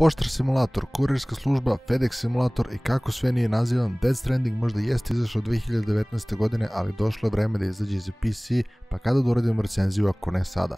Poštar simulator, kurirska služba, FedEx simulator i kako sve nije nazivan, Dead Stranding možda jest izašao 2019. godine, ali došlo je vreme da izađe iz PC, pa kada da uradimo recenziju ako ne sada.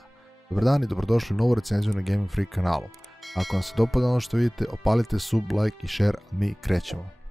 Dobar dan i dobrodošli u novu recenziju na Game Freak kanalu. Ako vam se dopada ono što vidite, opalite sub, like i share, a mi krećemo.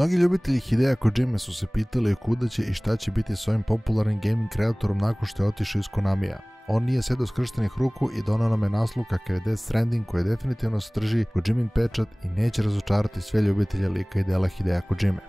Mnogi ljubitelji Hidea Kojime su se pitali kuda će i šta će biti s ovim popularnim gaming kreatorom nakon što je otišao iz Konamija. On nije sedao skrštenih ruku i donao nam je naslov kakav je Death Stranding koji definitivno strži Kojimin pečat i neće razočarati sve ljubitelje lika i dela Hidea Kojime.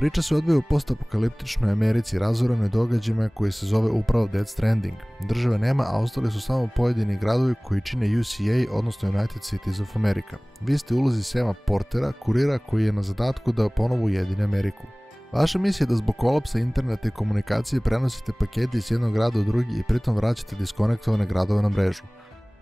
Priča se odvija u postapokaliptičnoj Americi razoranoj događajima koji se zove upravo Dead Stranding. Države nema, a ostali su samo pojedini gradovi koji čine UCA, odnosno United Cities of America. Vi ste ulozi Sema Portera, kurira koji je na zadatku da ponovo ujedine Ameriku. Vaša misija je da zbog kolapsa interneta i komunikacije prenosite pakete iz jednog grada u drugi i pritom vraćate diskonektovane gradove na mrežu.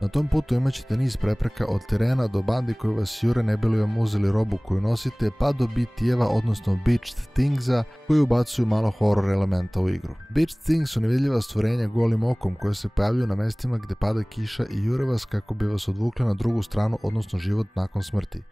Na tom putu imat ćete niz prepreka od terena do bandi koji vas jure ne bili vam uzeli robu koju nosite pa do BT-eva odnosno Beached Thingsa koji ubacuju malo horror elementa u igru. Beached Things su nevidljiva stvorenja golim okom koje se pojavljuju na mestima gdje pada kiša i jure vas kako bi vas odvukli na drugu stranu odnosno život nakon smrti.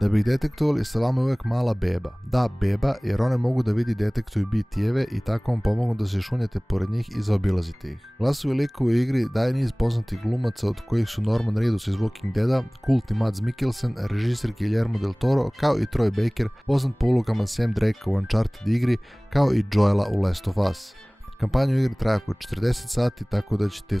Da bi ih detektovali sa vama je uvijek mala beba. Da, beba, jer one mogu da vidi detektuju BT-eve i tako vam pomogu da se šunjete pored njih i zaobilazite ih. Glasovi likova u igri daje niz poznatih glumaca od kojih su Norman Reedus iz Walking Deada, kultni Mads Mikkelsen, režiser Guillermo del Toro, kao i Troy Baker, poznat po ulogama Sam Drake u Uncharted igri, kao i Joela u Last of Us. Kampanja u igri traje oko 40 sati, tako da ćete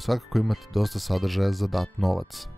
svakako imati dosta sadržaja za dat novac.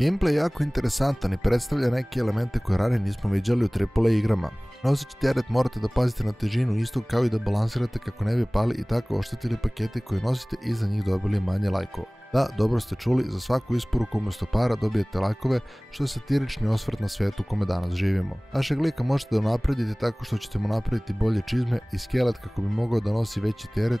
Gameplay je jako interesantan i predstavlja neke elemente koje ranije nismo viđali u AAA igrama. Noseći teret morate da pazite na težinu isto kao i da balansirate kako ne bi pali i tako oštetili pakete koje nosite i za njih dobili manje lajkova. Da, dobro ste čuli, za svaku isporuku umjesto para dobijete lajkove, što je satirični osvrt na svijetu u kome danas živimo. Vašeg lika možete da napredite tako što ćete mu napraviti bolje čizme i skelet kako bi mogao da nosi veći teret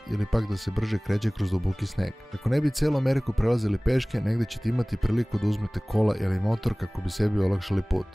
ili pak da se brže kreće kroz duboki sneg. Ako ne bi cijelu Ameriku prelazili peške, negdje ćete imati priliku da uzmete kola ili motor kako bi sebi olakšali put.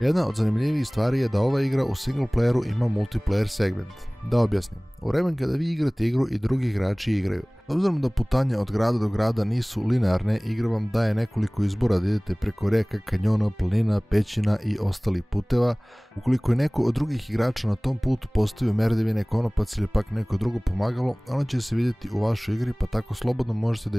Jedna od zanimljivijih stvari je da ova igra u single playeru ima multiplayer segment. Da objasnim, u vremen kada vi igrate igru i drugi igrači igraju. S obzirom da putanje od grada do grada nisu linearne, igra vam daje nekoliko izbora da idete preko reka, kanjona, planina, pećina i ostalih puteva. Ukoliko je neko od drugih igrača na tom putu postavio merdevine, konopac ili pak neko drugo pomagalo, ono će se vidjeti u vašoj igri pa tako slobodno možete da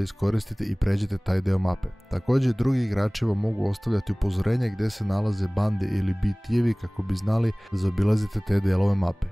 iskoristite i pređete taj deo mape. Također drugi igrači vam mogu ostavljati upozorenje gdje se nalaze bande ili BT-evi kako bi znali da zaobilazite te delove mape.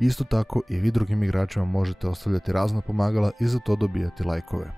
Isto tako i vi drugim igračima možete ostavljati razna pomagala i za to dobijati lajkove.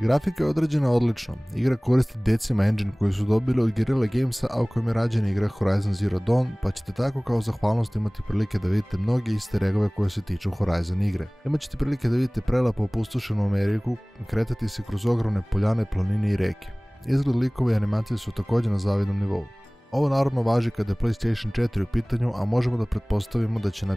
Grafika je određena odlično. Igra koristi Decima engine koji su dobili od Guerrilla Gamesa, a u kojem je rađena igra Horizon Zero Dawn, pa ćete tako kao zahvalnost imati prilike da vidite mnoge iste regove koje se tiču Horizon igre. Imat ćete prilike da vidite prelepo opustošenu Ameriku, kretati se kroz ogromne poljane, planine i reke. Izgled likove i animacije su također na zavidnom nivou. Ovo naravno važi kada je PlayStation 4 u pitanju, a možemo da pretpostavimo da će na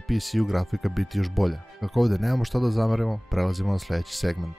PC-u grafika biti još bolja. Kako ovdje nemamo šta da zamerimo, prelazimo na sljedeći segment.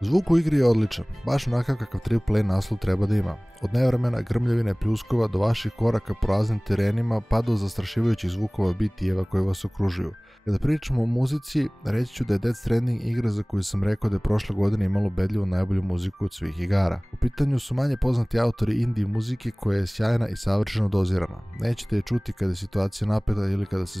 Zvuk u igri je odličan, baš onakav kakav AAA naslov treba da ima. Od nevremena grmljavine pljuskova do vaših koraka po raznim terenima pa do zastrašivajućih zvukova BT-eva koji vas okružuju. Kada pričamo o muzici, reći ću da je Dead Stranding igra za koju sam rekao da je prošle godine imalo bedljivo najbolju muziku od svih igara. U pitanju su manje poznati autori indie muzike koja je sjajna i savršeno dozirana. Nećete je čuti kada je situacija napeta ili kada se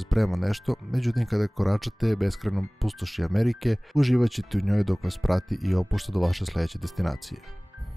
sprema nešto, međutim kada koračate beskrenom pustoši Amerike, uživat ćete u njoj dok vas prati i opušta do vaše sljedeće destinacije.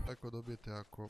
Tako dobijete ako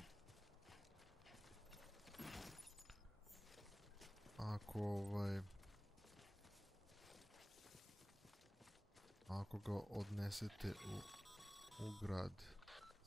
ako ovaj ako ga odnesete u, u grad.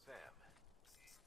Sam,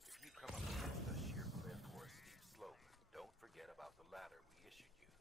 if you come up against a sheer cliff or a steep slope, don't forget about the ladder we issued you.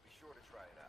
Be sure to try it out.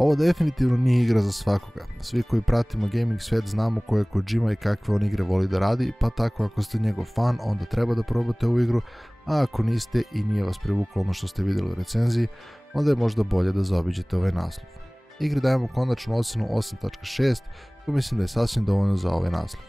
Ovo definitivno nije igra za svakoga. Svi koji pratimo gaming svijet znamo koje Kojima i kakve on igre voli da radi, pa tako ako ste njegov fan, onda treba da probate ovu igru, a ako niste i nije vas privuklo ono što ste vidjeli u recenziji, onda je možda bolje da zaobiđete ovaj naslov. igri dajemo konačnu ocjenu 8.6, to mislim da je sasvim dovoljno za ovaj naslov.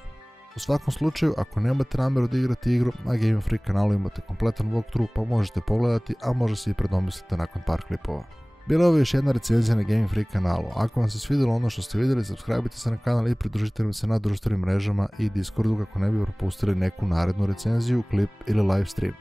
U svakom slučaju, ako nemate namjeru da igrate igru, na Game Freak kanalu imate kompletan walkthrough pa možete pogledati, a možda se i predomislite nakon par klipova. Bila je ovo još jedna recenzija na Game Freak kanalu. Ako vam se svidjelo ono što ste vidjeli, subscribe se na kanal i pridružite mi se na društvenim mrežama i Discordu kako ne bi propustili neku narednu recenziju, klip ili live stream.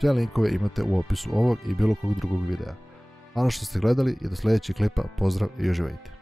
Sve linkove imate u opisu ovog i bilo kog drugog videa. Hvala što ste gledali i do sljedećeg klipa, pozdrav i uživajte.